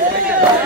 Yeah.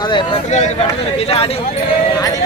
അതെ പെട്ടെന്ന് പെട്ടെന്ന് പിന്നെ അടി അടി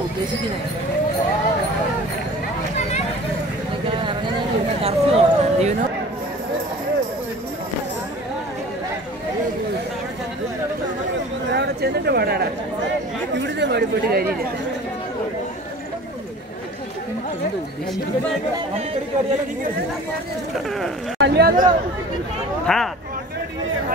ഉദ്ദേശിക്കുന്നത് ഇറങ്ങുന്നതിന് കർഫ്യൂ ജീവനോ അവിടെ ചെന്നിട്ട് പാടാടാ ഇവിടുത്തെ പാടി പോയിട്ട് കാര്യമില്ല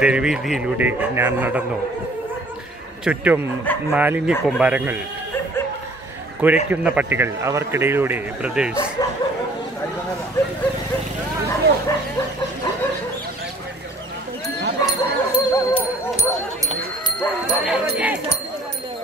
തെരുവീതിയിലൂടെ ഞാൻ നടന്നു ചുറ്റും മാലിന്യ കൊമ്പാരങ്ങൾ കുരയ്ക്കുന്ന പട്ടികൾ അവർക്കിടയിലൂടെ brothers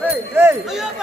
Hey, hey!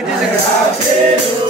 what it is.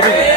Yeah.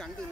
കണ്ടു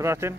രാത്രി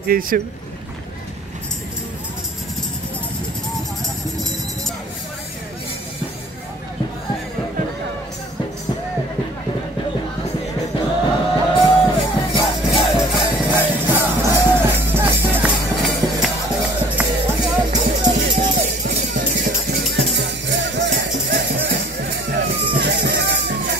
bekleyişim.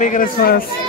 big Christmas.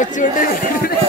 落ちる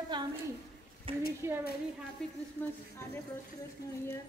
Jyotirmay family, we wish you a very happy Christmas and a prosperous New Year.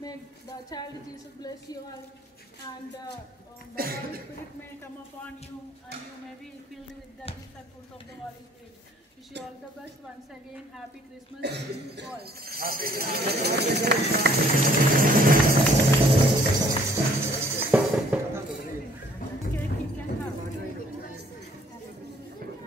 May the child Jesus bless you all and uh, uh, the Holy Spirit may come upon you and you may be filled with the gifts and fruits of the Holy Spirit. Wish you all the best once again. Happy Christmas to you all. Cake ही क्या था?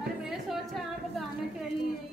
अरे मैं सोचा आप गाने के लिए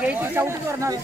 gay, que é o que.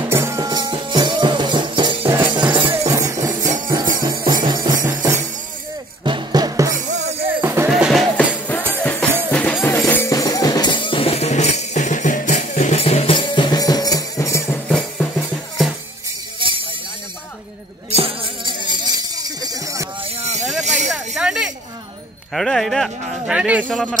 അവിടെ ഇവിടെ സൈഡിൽ വെച്ചോളാൻ പറ